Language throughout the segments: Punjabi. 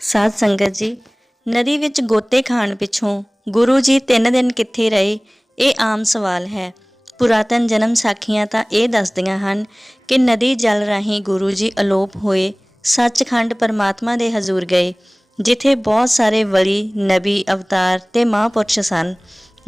ਸਾਧ ਸੰਗਤ ਜੀ, ਨਦੀ ਵਿੱਚ ਗੋਤੇ ਖਾਣ ਪਿੱਛੋਂ ਗੁਰੂ ਜੀ ਤਿੰਨ ਦਿਨ ਕਿੱਥੇ ਰਹੇ, ਇਹ ਆਮ ਸਵਾਲ ਹੈ। ਪੁਰਾਤਨ ਜਨਮ ਸਾਖੀਆਂ ਤਾਂ ਇਹ ਦੱਸਦੀਆਂ ਹਨ ਕਿ ਨਦੀ ਜਲ ਰਾਹੀਂ ਗੁਰੂ ਜੀ ਅਲੋਪ ਹੋਏ, ਸੱਚਖੰਡ ਪਰਮਾਤਮਾ ਦੇ ਹਜ਼ੂਰ ਗਏ, ਜਿੱਥੇ ਬਹੁਤ ਸਾਰੇ ਵਲੀ, ਨਬੀ, ਅਵਤਾਰ ਤੇ ਮਹਾਂਪੁਰਸ਼ ਸਨ।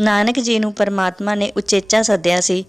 ਨਾਨਕ ਜੀ ਨੂੰ ਪਰਮਾਤਮਾ ਨੇ ਉਚੇਚਾ ਸੱਦਿਆ ਸੀ।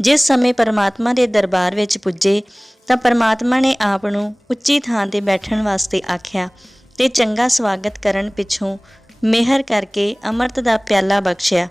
ਜਿਸ ਸਮੇਂ ਪਰਮਾਤਮਾ ਦੇ ਦਰਬਾਰ ਵਿੱਚ ਪੁੱਜੇ, ਤਾਂ ਪਰਮਾਤਮਾ ਨੇ ਆਪ ਨੂੰ ਉੱਚੀ ਥਾਂ ਤੇ ਬੈਠਣ ਵਾਸਤੇ ਆਖਿਆ ਤੇ ਚੰਗਾ ਸਵਾਗਤ ਕਰਨ ਪਿੱਛੋਂ ਮਿਹਰ ਕਰਕੇ ਅੰਮ੍ਰਿਤ ਦਾ ਪਿਆਲਾ ਬਖਸ਼ਿਆ,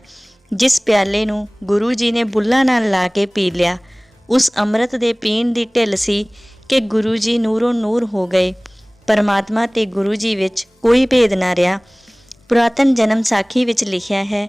ਜਿਸ ਪਿਆਲੇ ਨੂੰ ਗੁਰੂ ਜੀ ਨੇ ਬੁੱਲਾਂ ਨਾਲ ਲਾ ਕੇ ਪੀ ਲਿਆ। ਉਸ ਅੰਮ੍ਰਿਤ ਦੇ ਪੀਣ ਦੀ ਢਿੱਲ ਸੀ ਕਿ ਗੁਰੂ ਜੀ ਨੂਰੋਂ ਨੂਰ ਹੋ ਗਏ। ਪਰਮਾਤਮਾ ਤੇ ਗੁਰੂ ਜੀ ਵਿੱਚ ਕੋਈ ਭੇਦ ਨਾ ਰਿਹਾ। ਪੁਰਾਤਨ ਜਨਮ ਸਾਖੀ ਵਿੱਚ ਲਿਖਿਆ ਹੈ,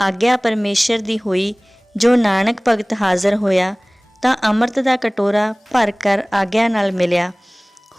ਆਗਿਆ ਪਰਮੇਸ਼ਰ ਦੀ ਹੋਈ, ਜੋ ਨਾਨਕ ਭਗਤ ਹਾਜ਼ਰ ਹੋਇਆ, ਤਾਂ ਅੰਮ੍ਰਿਤ ਦਾ ਕਟੋਰਾ ਭਰ ਕਰ ਆਗਿਆ ਨਾਲ ਮਿਲਿਆ।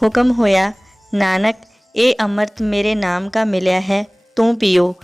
ਹੁਕਮ ਹੋਇਆ, ਨਾਨਕ ਇਹ ਅੰਮ੍ਰਿਤ ਮੇਰੇ ਨਾਮ ਕਾ ਮਿਲਿਆ ਹੈ, ਤੂੰ ਪੀਓ।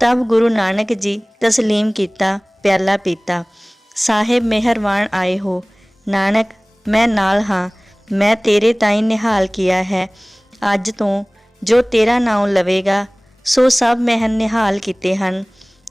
ਤਬ ਗੁਰੂ ਨਾਨਕ ਜੀ ਤਸਲੀਮ ਕੀਤਾ, ਪਿਆਲਾ ਪੀਤਾ। ਸਾਹਿਬ ਮਿਹਰਵਾਨ ਆਏ ਹੋ। ਨਾਨਕ, ਮੈਂ ਨਾਲ ਹਾਂ। ਮੈਂ ਤੇਰੇ ਤਾਈਂ ਨਿਹਾਲ ਕੀਆ ਹੈ। ਅੱਜ ਤੋਂ ਜੋ ਤੇਰਾ ਨਾਮ ਲਵੇਗਾ, ਸੋ ਸਭ ਮੈਂ ਨਿਹਾਲ ਕੀਤੇ ਹਨ।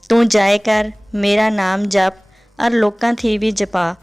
ਤੂੰ ਜਾਏ ਕਰ, ਮੇਰਾ ਨਾਮ ਜਪ, ਅਰ ਲੋਕਾਂ ਥੀ ਵੀ ਜਪਾ।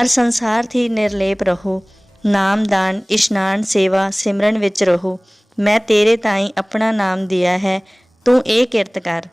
ਅਰ ਸੰਸਾਰ ਥੀ ਨਿਰਲੇਪ ਰਹੋ। ਨਾਮ ਦਾਨ, ਇਸ਼ਨਾਨ, ਸੇਵਾ, ਸਿਮਰਨ ਵਿੱਚ ਰਹੋ। ਮੈਂ ਤੇਰੇ ਤਾਈਂ ਆਪਣਾ ਨਾਮ ਦਿਆ ਹੈ, ਤੂੰ ਇਹ ਕਿਰਤ ਕਰ।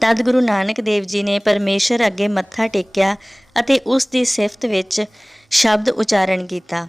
ਤਦ ਗੁਰੂ ਨਾਨਕ ਦੇਵ ਜੀ ਨੇ ਪਰਮੇਸ਼ਰ ਅੱਗੇ ਮੱਥਾ ਟੇਕਿਆ ਅਤੇ ਉਸ ਦੀ ਸਿਫਤ ਵਿੱਚ ਸ਼ਬਦ ਉਚਾਰਨ ਕੀਤਾ।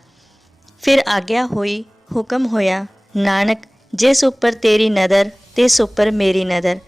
ਫਿਰ ਆਗਿਆ ਹੋਈ, ਹੁਕਮ ਹੋਇਆ, ਨਾਨਕ, ਜਿਸ ਉੱਪਰ ਤੇਰੀ ਨਜ਼ਰ ਤਿਸ ਉੱਪਰ ਮੇਰੀ ਨਜ਼ਰ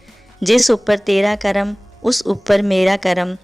ਜਿਸ ਉੱਪਰ ਤੇਰਾ ਕਰਮ, ਉਸ ਉੱਪਰ ਮੇਰਾ ਕਰਮ।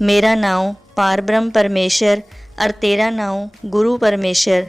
ਮੇਰਾ ਨਾਉ ਪਾਰਬ੍ਰਹਮ ਪਰਮੇਸ਼ਰ, ਅਰ ਤੇਰਾ ਨਾਉ ਗੁਰੂ ਪਰਮੇਸ਼ਰ।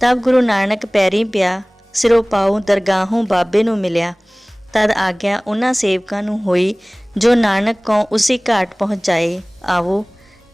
ਤਬ ਗੁਰੂ ਨਾਨਕ ਪੈਰੀ ਪਿਆ ਸਿਰੋਂ ਪਾਉ ਦਰਗਾਹੋਂ ਬਾਬੇ ਨੂੰ ਮਿਲਿਆ। ਤਦ ਆਗਿਆ ਉਹਨਾਂ ਸੇਵਕਾਂ ਨੂੰ ਹੋਈ, ਜੋ ਨਾਨਕ ਕੋ ਉਸੇ ਘਾਟ ਪਹੁੰਚਾਏ। ਆਵੋ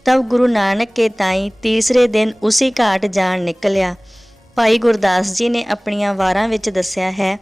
ਤਬ ਗੁਰੂ ਨਾਨਕ ਕੇ ਤਾਈ ਤੀਸਰੇ ਦਿਨ ਉਸੇ ਘਾਟ ਜਾਣ ਨਿਕਲਿਆ। ਭਾਈ ਗੁਰਦਾਸ ਜੀ ਨੇ ਆਪਣੀਆਂ ਵਾਰਾਂ ਵਿੱਚ ਦੱਸਿਆ ਹੈ,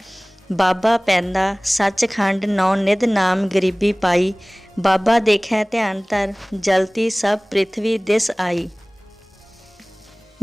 ਬਾਬਾ ਪੈਂਦਾ, ਸੱਚਖੰਡ ਨੌ ਨਿਧ ਨਾਮ ਗਰੀਬੀ ਪਾਈ। ਬਾਬਾ ਦੇਖਿਆ ਧਿਆਨ ਧਰ ਜਲਤੀ ਸਭ ਪ੍ਰਿਥਵੀ ਦਿਸ ਆਈ।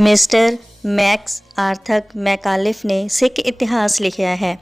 ਮਿਸਟਰ ਮੈਕਸ ਆਰਥਕ ਮੈਕਾਲਿਫ ਨੇ ਸਿੱਖ ਇਤਿਹਾਸ ਲਿਖਿਆ ਹੈ।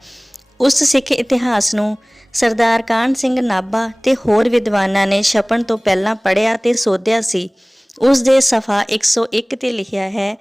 ਉਸ ਸਿੱਖ ਇਤਿਹਾਸ ਨੂੰ ਸਰਦਾਰ ਕਾਨ ਸਿੰਘ ਨਾਭਾ ਤੇ ਹੋਰ ਵਿਦਵਾਨਾਂ ਨੇ ਛਪਣ ਤੋਂ ਪਹਿਲਾਂ ਪੜ੍ਹਿਆ ਤੇ ਸੋਧਿਆ ਸੀ। ਉਸ ਦੇ ਸਫਾ 101 ਤੇ ਲਿਖਿਆ ਹੈ,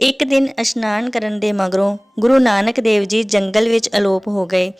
ਇੱਕ ਦਿਨ ਇਸ਼ਨਾਨ ਕਰਨ ਦੇ ਮਗਰੋਂ ਗੁਰੂ ਨਾਨਕ ਦੇਵ ਜੀ ਜੰਗਲ ਵਿੱਚ ਅਲੋਪ ਹੋ ਗਏ।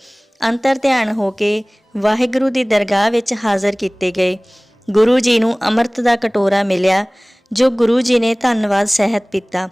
ਅੰਤਰ ਧਿਆਨ ਹੋ ਕੇ ਵਾਹਿਗੁਰੂ ਦੀ ਦਰਗਾਹ ਵਿੱਚ ਹਾਜ਼ਰ ਕੀਤੇ ਗਏ। ਗੁਰੂ ਜੀ ਨੂੰ ਅੰਮ੍ਰਿਤ ਦਾ ਕਟੋਰਾ ਮਿਲਿਆ। ਜੋ ਗੁਰੂ ਜੀ ਨੇ ਧੰਨਵਾਦ ਸਹਿਤ ਪੀਤਾ।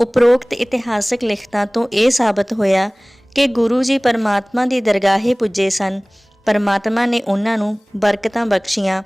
ਉਪਰੋਕਤ ਇਤਿਹਾਸਕ ਲਿਖਤਾਂ ਤੋਂ ਇਹ ਸਾਬਤ ਹੋਇਆ ਕਿ ਗੁਰੂ ਜੀ ਪਰਮਾਤਮਾ ਦੀ ਦਰਗਾਹੇ ਪੁੱਜੇ ਸਨ। ਪਰਮਾਤਮਾ ਨੇ ਉਹਨਾਂ ਨੂੰ ਬਰਕਤਾਂ ਬਖਸ਼ੀਆਂ।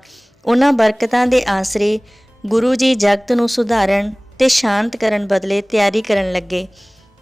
ਉਹਨਾਂ ਬਰਕਤਾਂ ਦੇ ਆਸਰੇ ਗੁਰੂ ਜੀ ਜਗਤ ਨੂੰ ਸੁਧਾਰਨ ਤੇ ਸ਼ਾਂਤ ਕਰਨ ਬਦਲੇ ਤਿਆਰੀ ਕਰਨ ਲੱਗੇ।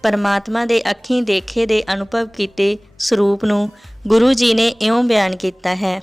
ਪਰਮਾਤਮਾ ਦੇ ਅੱਖੀਂ ਦੇਖੇ ਦੇ ਅਨੁਭਵ ਕੀਤੇ ਸਰੂਪ ਨੂੰ ਗੁਰੂ ਜੀ ਨੇ ਇਉਂ ਬਿਆਨ ਕੀਤਾ ਹੈ,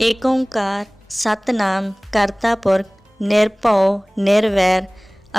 ਏਕ ਓੰਕਾਰ ਸਤਨਾਮ ਕਰਤਾ ਪੁਰਖ ਨਿਰਭਉ, ਨਿਰਵੈਰ,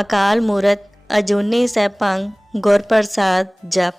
ਅਕਾਲ ਮੂਰਤ, ਅਜੂਨੀ ਸੈਭੰ ਗੁਰ ਪ੍ਰਸਾਦ ਜਪ।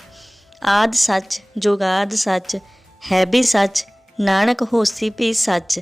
ਆਦ ਸੱਚ, ਜੁਗਾਦ ਸੱਚ, ਹੈ ਵੀ ਸੱਚ, ਨਾਨਕ ਹੋਸੀ ਵੀ ਸੱਚ।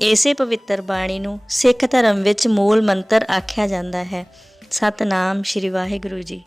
ਇਸੇ ਪਵਿੱਤਰ ਬਾਣੀ ਨੂੰ ਸਿੱਖ ਧਰਮ ਵਿੱਚ ਮੂਲ ਮੰਤਰ ਆਖਿਆ ਜਾਂਦਾ ਹੈ। ਸਤਨਾਮ ਸ੍ਰੀ ਵਾਹਿਗੁਰੂ ਜੀ।